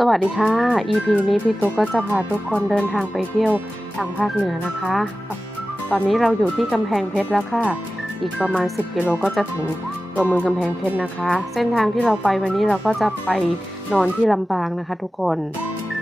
สวัสดีค่ะ EP นี้พี่ตุ๊กก็จะพาทุกคนเดินทางไปเที่ยวทางภาคเหนือนะคะ ตอนนี้เราอยู่ที่กำแพงเพชรแล้วค่ะ อีกประมาณ 10 กิโลก็จะถึงตัวเมืองกำแพงเพชรนะคะ เส้นทางที่เราไปวันนี้เราก็จะไปนอนที่ลำปางนะคะ ทุกคน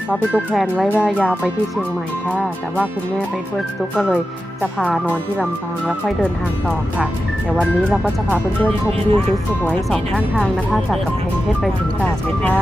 เพราะพี่ตุ๊กแพลนไว้ว่ายาวไปที่เชียงใหม่ค่ะ แต่ว่าคุณแม่ไปด้วยพี่ตุ๊กก็เลยจะพานอนที่ลำปางแล้วค่อยเดินทางต่อค่ะแต่วันนี้เราก็จะพาเพื่อนๆชมวิวสวยๆสองข้างทางนะคะ จากกำแพงเพชรไปถึงตาดเลยค่ะ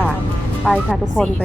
ไปค่ะทุกคนไป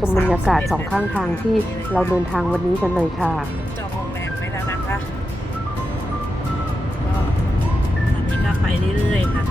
ชมบรรยากาศสองข้างทางที่เราเดินทางวันนี้กันเลยค่ะจองโรงแรมไว้แล้วนะคะก็ตอนนี้ก็ไปเรื่อยๆค่ะ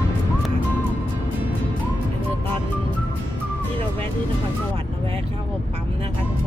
คือตอนที่เราแวะที่นครสวรรค์เราแวะเข้าปั๊มนะ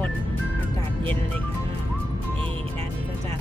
คนอากาศเย็นเลยค่ะนี่ด้านนี้ก็จะ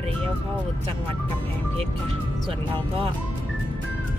เลี้ยวเข้าจังหวัดกำแพงเพชรค่ะ ส่วนเราก็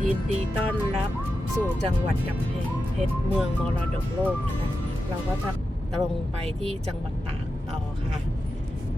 ยินดีต้อนรับสู่จังหวัดกำแพงเพชรเมืองมรดกโลกนะคะเราก็จะตรงไปที่จังหวัดตากต่อค่ะ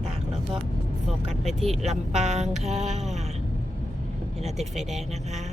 ตากแล้วก็โฟกัสไปที่ลำปางค่ะเดี๋ยวเราติดไฟแดงนะคะ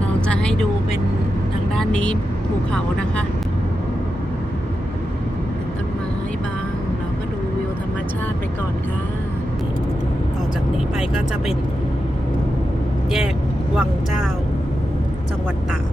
เราจะให้ดูเป็นทางด้านนี้ภูเขานะคะ เป็นต้นไม้บาง เราก็ดูวิวธรรม ชาติไปก่อนค่ะ ต่อจากนี้ไปก็จะเป็นแยกวังเจ้า จังหวัดตาก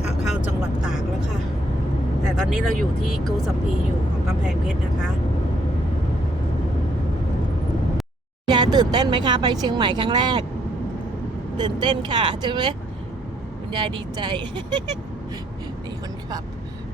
ขาเข้าจังหวัดตากแล้วค่ะ แต่ตอนนี้เราอยู่ที่โกสัมพีอยู่ของกำแพงเพชรนะคะยายตื่นเต้นไหมคะ ไปเชียงใหม่ครั้งแรก ตื่นเต้นค่ะใช่ไหมคุณยายดีใจนี่คนขับ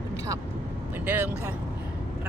คนขับเหมือนเดิมค่ะ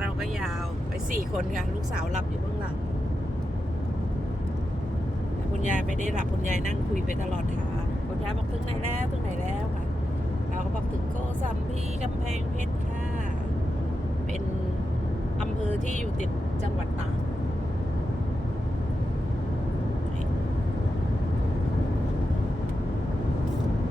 เราก็ยาวไปสี่คนค่ะ ลูกสาวหลับอยู่เบื้องหลังแต่คุณยายไม่ได้หลับคุณยายนั่งคุยไปตลอดทางคุณยายบอกถึงไหนแล้วถึงไหนแล้วค่ะ เราก็บอกถึงโกสัมพีกำแพงเพชรค่ะ เป็นอำเภอที่อยู่ติดจังหวัดตาก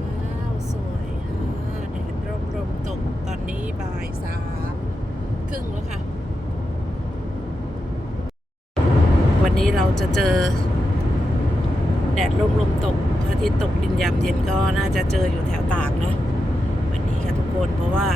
ว้าว สวยค่ะแดดร่มลมตกตอนนี้บ่ายสามครึ่งแล้วค่ะ วันนี้เราจะเจอ แดร่มลมตกพระอาทิตย์ตกดินยามเย็นก็น่าจะเจออยู่แถวตากนะวันนี้ค่ะทุกคนเพราะว่า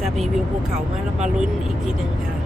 จะมีวิวภูเขาไหมเรามาลุ้นอีกทีหนึ่งค่ะ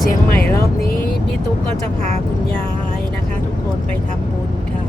เชียงใหม่รอบนี้พี่ตุ๊กก็จะพาคุณยายนะคะ ทุกคนไปทำบุญค่ะ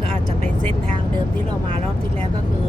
ก็อาจจะเป็นเส้นทางเดิมที่เรามารอบที่แล้วก็คือ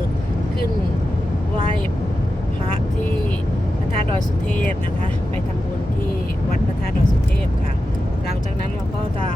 ขึ้นไหว้พระที่พระธาตุดอยสุเทพนะคะ ไปทำบุญที่วัดพระธาตุดอยสุเทพค่ะ หลังจากนั้นเราก็จะ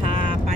พาไป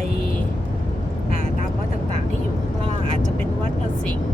อ่าตามวัดต่างๆ ที่อยู่ข้างล่าง อาจจะเป็นวัดพระสิงห์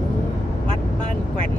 วัดบ้านแกว่น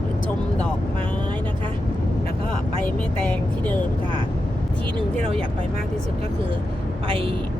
หรือชมดอกไม้นะคะ แล้วก็ไปแม่แตงที่เดิมค่ะ ที่หนึ่งที่เราอยาก ไปมากที่สุดก็คือ ไป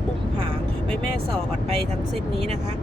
อุ้มผางไปแม่สอดไปทางเส้นนี้นะคะ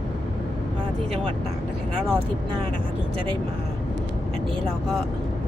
มาที่จังหวัดตากนะคะแล้วรอทริปหน้านะคะ ถึงจะได้มา อันนี้เราก็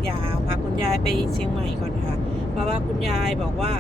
ยาวพาคุณยายไปเชียงใหม่ก่อนค่ะ เพราะว่าคุณยายบอกว่า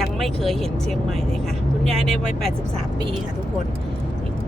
ยังไม่เคยเห็นเชียงใหม่เลยค่ะ คุณยายในวัย 83 ปีค่ะทุกคน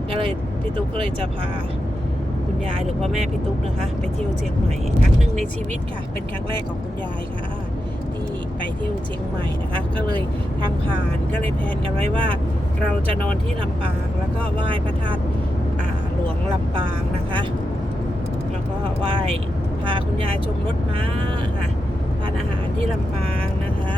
ก็เลยพี่ตุ๊กก็เลยจะพาคุณยายหรือว่าแม่พี่ตุ๊กนะคะ ไปเที่ยวเชียงใหม่ครั้งหนึ่งในชีวิตค่ะ เป็นครั้งแรกของคุณยายค่ะ ที่ไปเที่ยวเชียงใหม่นะคะ ก็เลยทางผ่านก็เลยแพลนกันไว้ว่า เราจะนอนที่ลำปาง แล้วก็ไหว้พระธาตุหลวงลำปางนะคะ แล้วก็ไหว้พาคุณยายชมรถม้าค่ะทานอาหารที่ลำปางนะคะ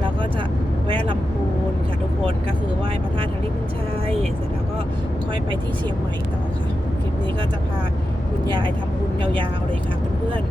แล้วก็จะแวะลำพูนค่ะทุกคนก็คือไหว้พระธาตุธริพุนชัยเสร็จแล้วก็ค่อยไปที่เชียงใหม่ต่อค่ะคลิปนี้ก็จะพาคุณยายทำบุญยาวๆเลยค่ะเพื่อน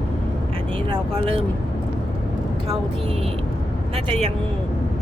ๆอันนี้เราก็เริ่ม เข้าที่น่าจะยัง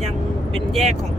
ยังเป็นแยกของ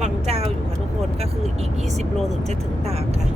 วังเจ้าอยู่ค่ะทุกคนก็คืออีก 20 โลถึงจะถึงตากค่ะ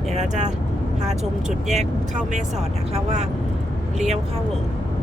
เดี๋ยวเราจะพาชมจุดแยกเข้าแม่สอดนะคะว่าเลี้ยวเข้า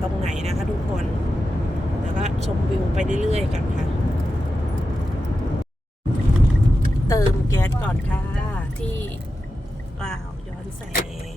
ตรงไหนนะคะทุกคนแล้วก็ชมวิวไปเรื่อยๆกันค่ะ เติมแก๊สก่อนค่ะที่ว้าวย้อนแส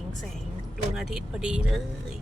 งแสงดวงอาทิตย์พอดีเลย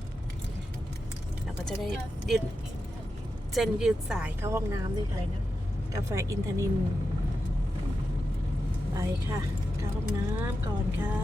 ก็จะได้ยืดเส้นยืดสายเข้าห้องน้ำด้วยค่ะกาแฟอินทนิน ไปค่ะ เข้าห้องน้ำก่อนค่ะ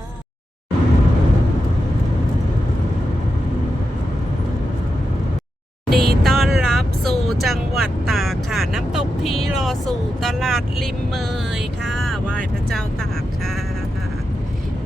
ดีต้อนรับสู่จังหวัดตากค่ะ น้ำตกทีรอสู่ตลาดริมเมยค่ะไหว้พระเจ้าตากค่ะ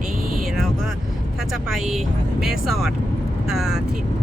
นี่เราก็ถ้าจะไปแม่สอด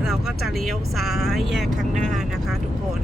เราก็จะเลี้ยวซ้ายแยกข้างหน้านะคะทุกคน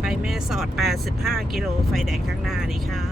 ไปแม่สอด 85 กิโลไฟแดงข้างหน้านี่ค่ะ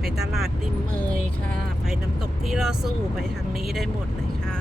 ไปตลาดริมเมยค่ะ ไปน้ำตกที่รอสู้ไปทางนี้ได้หมดเลยค่ะ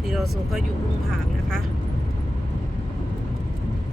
ที่รอสู้ก็อยู่ลุงผางนะคะ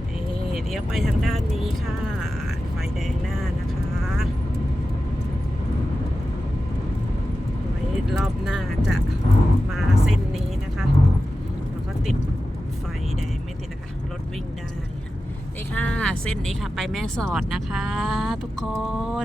นี่เลี้ยวไปทางด้านนี้ค่ะ ไฟแดงหน้านะคะไว้รอบหน้าจะมาเส้นนี้ ติดไฟแดงไม่ติดนะคะ รถวิ่งได้นี่ค่ะ เส้นนี้ค่ะ ไปแม่สอดนะคะ ทุกค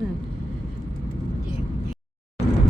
น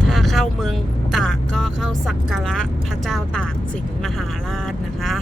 ถ้าเข้าเมืองตากก็เข้าสักการะพระเจ้าตากสินมหาราชนะคะ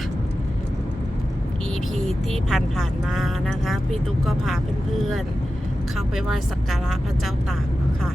EP ที่ผ่านๆมานะคะ พี่ตุ๊กก็พาเพื่อนๆ เข้าไปไหว้สักการะพระเจ้าตากแล้วค่ะ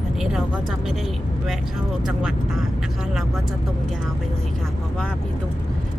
วันนี้เราก็จะไม่ได้ แวะเข้าจังหวัดตากนะคะ เราก็จะตรงยาวไปเลยค่ะ เพราะว่าพี่ตุ๊ก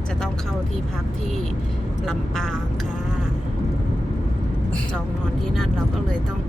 จะต้องเข้าที่พักที่ลำปางค่ะ จองนอนที่นั่นเราก็เลยต้อง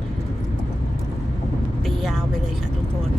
ตียาวไปเลยค่ะทุกคน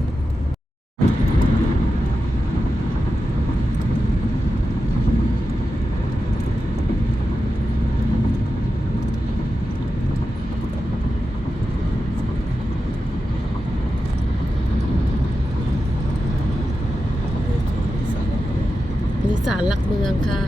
สานหลักเมือง ค่ะ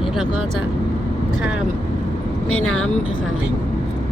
นี่เราก็จะข้ามแม่น้ำค่ะ ปิง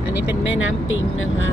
อันนี้เป็นแม่น้ำปิงนะคะ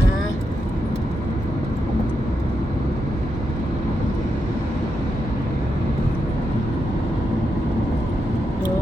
โอ้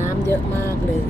น้ำเยอะมากเลย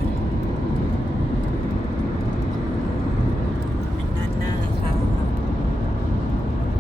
เป็นด้านหน้าค่ะ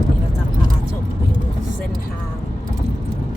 นี่เราจะพาชมวิวเส้นทาง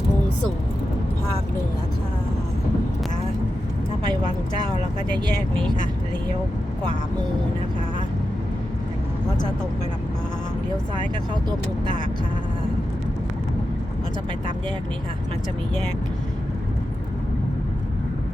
มุ่งสู่ภาคเหนือค่ะนะถ้าไปวังเจ้าเราก็จะแยกนี้ค่ะ เลี้ยวขวามือนะคะแต่เราก็จะตรงไปลำปางเลี้ยวซ้ายก็เข้าตัวเมืองตากค่ะ เราจะไปตามแยกนี้ค่ะ มันจะมีแยก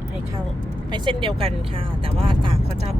ให้เข้าไปเส้นเดียวกันค่ะ แต่ว่าตากเขาจะ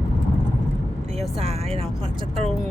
เลี้ยวซ้ายเราก็จะตรง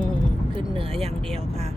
ขึ้นเหนืออย่างเดียวค่ะ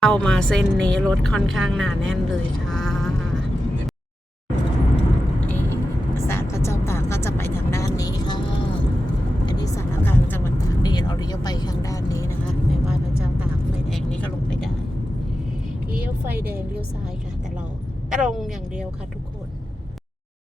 เข้ามาเส้นนี้รถค่อนข้างหนาแน่นเลยค่ะนี่ศาลพระเจ้าตากก็จะไปทางด้านนี้ค่ะ อันนี้สารกลางจังหวัดตากนี่เราเลี้ยวไปทางด้านนี้นะคะ ไม่ว่าพระเจ้าตากไฟแดงนี่ก็ลงไปได้ เลี้ยวไฟ แดงเลี้ยวซ้ายค่ะ แต่เราตรงอย่างเดียวค่ะทุกคน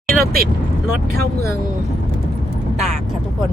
นี่เราติดรถเข้าเมืองตากค่ะทุกคน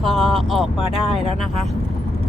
พอออกมาได้แล้วนะคะ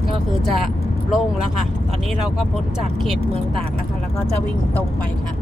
ก็คือจะโล่งแล้วค่ะ ตอนนี้เราก็พ้นจากเขตเมืองตากแล้วค่ะ แล้วก็จะวิ่งตรงไปค่ะ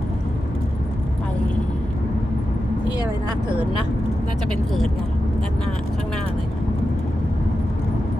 ไปที่อะไรนะเถินนะ น่าจะเป็นเถินค่ะด้านหน้าข้างหน้าเลยค่ะ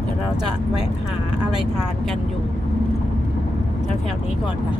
เดี๋ยวเราจะแวะหาอะไรทานกันอยู่แถวๆนี้ก่อนค่ะ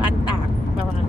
บ้านตากประมาณ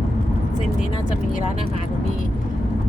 เส้นนี้น่าจะมีร้านอาหารหรือมี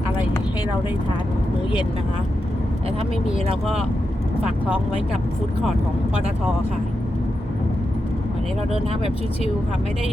อะไรให้เราได้ทานมื้อเย็นนะคะ แต่ถ้าไม่มีเราก็ฝากท้องไว้กับฟู้ดคอร์ทของปตทค่ะ วันนี้เราเดินทางแบบชิวๆค่ะ ไม่ได้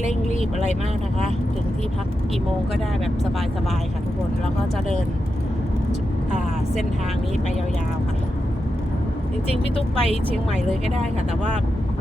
เร่งรีบอะไรมากนะคะ ถึงที่พักกี่โมงก็ได้แบบสบายๆค่ะทุกคนแล้วก็จะเดินเส้นทางนี้ไปยาวๆค่ะ จริงๆ พี่ตุ๊กไปเชียงใหม่เลยก็ได้ค่ะ แต่ว่า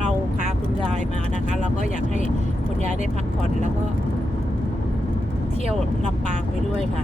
เราพาคุณยายมานะคะ เราก็อยากให้คุณยายได้พักผ่อนแล้วก็ เที่ยวลำปางไปด้วยค่ะ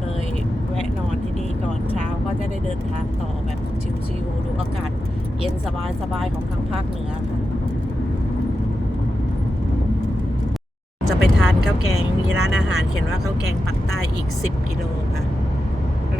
เลยแวะนอนที่นี่ก่อนเช้าก็จะได้เดินทางต่อแบบชิวๆดูอากาศเย็นสบายๆของทางภาคเหนือค่ะ จะไปทานข้าวแกงมีร้านอาหารเขียนว่าข้าวแกงปักใต้อีก 10 กิโลค่ะ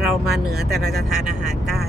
เรามาเหนือแต่เราจะทานอาหารใต้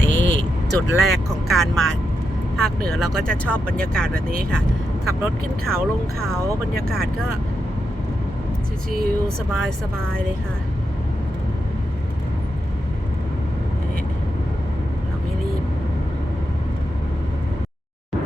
นี่จุดแรกของการมา ภาคเหนือเราก็จะชอบบรรยากาศแบบนี้ค่ะ ขับรถขึ้นเขาลงเขาบรรยากาศก็ชิวๆสบายๆเลยค่ะนี่เราไม่รีบอื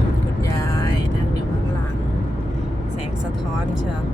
มคุณยายนั่งอยู่ข้างหลังแสงสะท้อนเชียว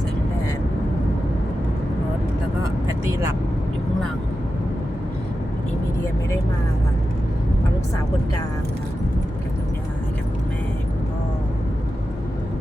แสงแดดรถแล้วก็แพตตี้หลับอยู่ข้างหลังอีมีเดียไม่ได้มาค่ะ กสาวคนกลางค่ะกับคุณยายกับคุณแม่คุณพ่อ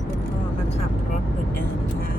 คุณพ่อก็ขับรถเหมือนเดิมค่ะ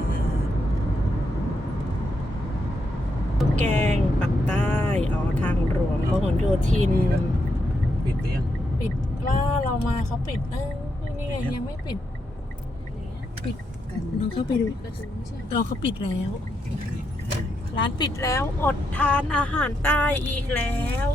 ข้าวแกงปักใต้อ๋อทางหลวงพหลโยธิน ปิดเตียงปิดว่าเรามาเขาปิดเออนี่ไงยังไม่ปิด ปิดลองเข้าไปดูเราเขาปิดแล้ว ร้านปิดแล้วอดทานอาหารใต้อีกแล้ว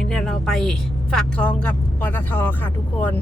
งั้นเดี๋ยวเราไปฝากท้องกับปตทค่ะทุกคน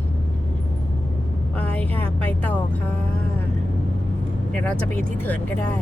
ไปค่ะ ไปต่อค่ะ เดี๋ยวเราจะไปกินที่เถินก็ได้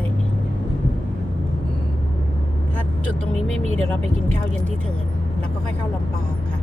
ถ้าจุดตรงนี้ไม่มีเดี๋ยวเราไปกินข้าวเย็นที่เถิน แล้วก็ค่อยเข้าลำปางค่ะ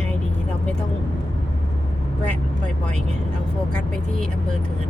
ง่ายดีเราไม่ต้องแวะบ่อยๆไงเราโฟกัสไปที่อำเภอเถิน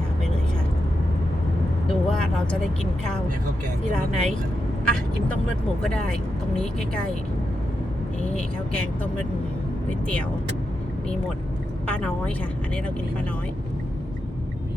ยาวไปเลยค่ะ ดูว่าเราจะได้กินข้าวเนี่ยข้าวแกงที่ร้านไหน อะกินต้มเลือดหมูก็ได้ ตรงนี้ใกล้ๆนี่ข้าวแกงต้มเลือดหมูก๋วยเตี๋ยว มีหมดป้าน้อยค่ะ อันนี้เรากินป้าน้อย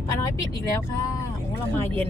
ป้าน้อยปิดอีกแล้วค่ะโอ้เรามาเย็น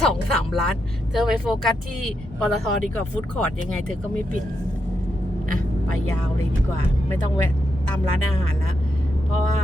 สองสามร้าน เธอไปโฟกัสที่ปตทดีกว่าฟู้ดคอร์ทยังไง เธอก็ไม่ปิดอะไปยาวเลยดีกว่า ไม่ต้องแวะตามร้านอาหารแล้ว เพราะว่า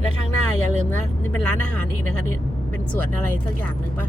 และข้างหน้าอย่าลืมนะ นี่เป็นร้านอาหารอีกนะคะนี่เป็นสวนอะไรสักอย่างหนึ่งปะ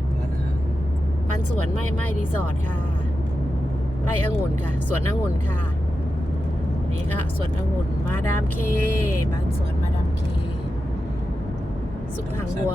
ร้านสวนไม่ไม่รีสอร์ทค่ะ ไร่องุ่นค่ะ สวนองุ่นค่ะ นี่ก็สวนองุ่นมาดามเคบ้านสวนมาดามเคซุปหางวัว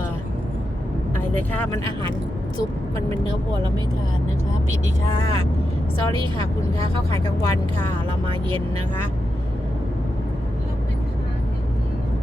ไปเลยค่ะ มันอาหารซุปมันเป็นเนื้อวัวเราไม่ทานนะคะ ปิดดีค่ะ s อรี่ค่ะ คุณคะเข้าขายกลางวันค่ะ เรามาเย็นนะคะ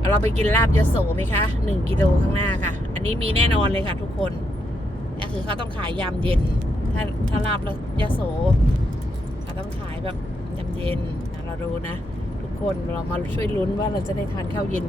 เราไปกินลาบยโสไหมคะหนึ่งกิโลข้างหน้าค่ะ อันนี้มีแน่นอนเลยค่ะทุกคน คือเขาต้องขายยามเย็น ถ้าถ้าลาบแล้วยโสเขาต้องขายแบบยามเย็นนะเราดูนะ ทุกคนเรามาช่วยลุ้นว่าเราจะได้ทานข้าวเย็น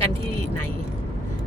กันที่ไหน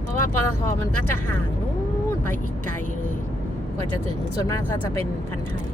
เพราะว่าปตทมันก็จะห่างนู่นไปอีกไกลเลย กว่าจะถึงส่วนมากก็จะเป็นพันไทย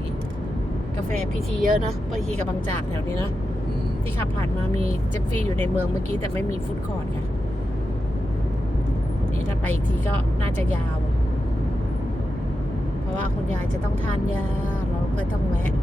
กาแฟพีทีเยอะเนะพีทีกับบางจากแถวนี้เนะที่ขับผ่านมามีเจฟฟี่อยู่ในเมืองเมื่อกี้แต่ไม่มีฟู้ดคอร์ทค่ะนี่ถ้าไปอีกทีก็น่าจะยาว ว่าคุณยายจะต้องทานยา เราก็ต้องแวะ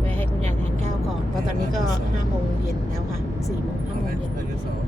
แวะให้คุณยายทานข้าวก่อนเพราะตอนนี้ก็ห้าโมงเย็นแล้วค่ะสี่โมงห้าโมงเย็นไปเรือสอง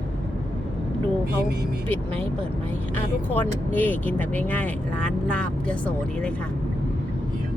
ดูเขามีมีปิดไหมเปิดไหมอะมีทุกคนนี่กินแบบง่ายๆร้านลาบยโสนี้เลยค่ะเนี่ย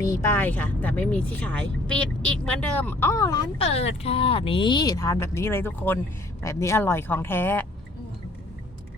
มีป้ายค่ะ แต่ไม่มีที่ขาย ปิดอีกเหมือนเดิมอ้อร้านเปิดค่ะ นี่ทานแบบนี้เลยทุกคน แบบนี้อร่อยของแท้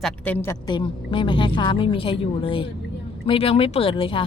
จัดเต็มจัดเต็ม ไม่ไม่ให้ค้าไม่มีใครอยู่เลย ไม่ยังไม่เปิดเลยค่ะ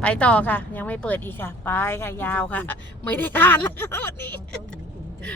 ไปต่อค่ะ ยังไม่เปิดอีกค่ะ ไปค่ะยาวค่ะ ไม่ได้ทานแล้ววันนี้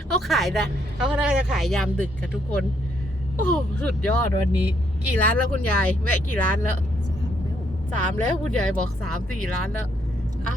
เขาขายนะเขาก็น่าจะขายยามดึกค่ะทุกคน โอ้โหสุดยอดวันนี้ กี่ร้านแล้วคุณยายแวะกี่ร้านแล้วสามแล้วคุณยายบอกสามสี่ร้านแล้วอะ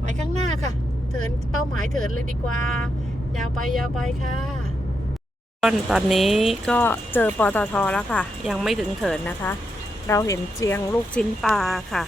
ไปข้างหน้าค่ะ เถินเป้าหมายเถินเลยดีกว่า ยาวไปยาวไปค่ะตอนนี้ก็เจอปตทแล้วค่ะ ยังไม่ถึงเถินนะคะ เราเห็นเจียงลูกชิ้นปลาค่ะ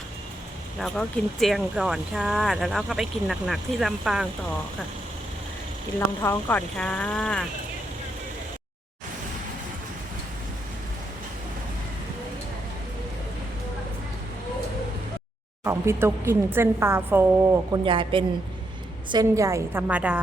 เราก็กินเจียงก่อนค่ะ แล้วเราก็ไปกินหนักๆที่ลำปางต่อค่ะ กินรองท้องก่อนค่ะของพี่ตุ๊กกินเส้นปลาโฟ คุณยายเป็นเส้นใหญ่ธรรมดา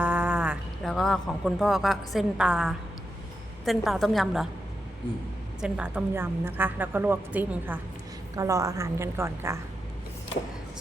แล้วก็ของคุณพ่อก็เส้นปลา เส้นปลาต้มยำเหรอ อืม เส้นปลาต้มยำนะคะ แล้วก็ลวกจิ้มค่ะ ก็รออาหารกันก่อนค่ะ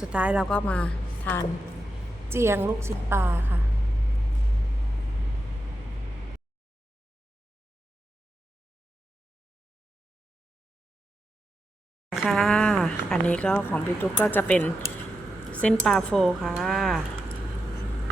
สุดท้ายเราก็มาทานเจียงลูกชิ้นปลาค่ะค่ะ อันนี้ก็ของพี่ตุ๊กก็จะเป็นเส้นปลาโฟค่ะ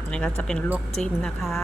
อันนี้ก็จะเป็นลวกจิ้มนะคะ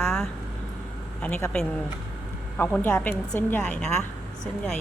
อันนี้ก็เป็นของคุณยายเป็นเส้นใหญ่นะคะ เส้นใหญ่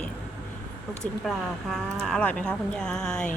ลูกชิ้นปลาค่ะ อร่อยไหมคะคุณยาย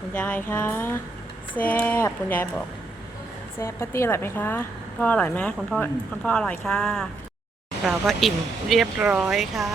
คุณยายคะแซ่บคุณยายบอกแซ่บปาร์ตี้อร่อยไหมคะพ่ออร่อยไหมคุณพ่อคุณพ่ออร่อยค่ะ เราก็อิ่มเรียบร้อยค่ะ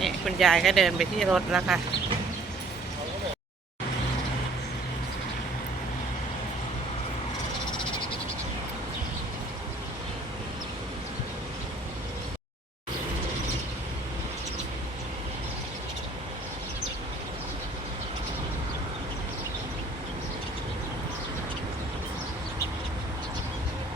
นี่คุณยายก็เดินไปที่รถแล้วค่ะ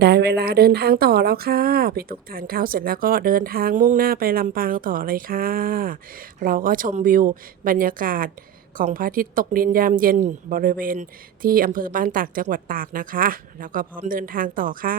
ได้เวลาเดินทางต่อแล้วค่ะพี่ตุกทานข้าวเสร็จแล้วก็เดินทางมุ่งหน้าไปลำปางต่อเลยค่ะ เราก็ชมวิวบรรยากาศ ของพระอาทิตย์ตกดินยามเย็นบริเวณที่อำเภอบ้านตากจังหวัดตากนะคะ แล้วก็พร้อมเดินทางต่อค่ะ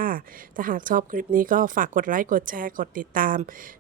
ถ้าหากชอบคลิปนี้ก็ฝากกดไลค์กดแชร์กดติดตาม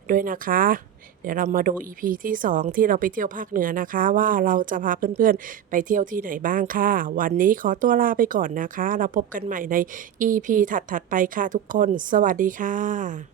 ด้วยนะคะ เดี๋ยวเรามาดู EP ที่ 2 ที่เราไปเที่ยวภาคเหนือนะคะ ว่าเราจะพาเพื่อนๆ ไปเที่ยวที่ไหนบ้างค่ะ วันนี้ขอตัวลาไปก่อนนะคะ เราพบกันใหม่ใน EP ถัดๆไปค่ะทุกคน สวัสดีค่ะ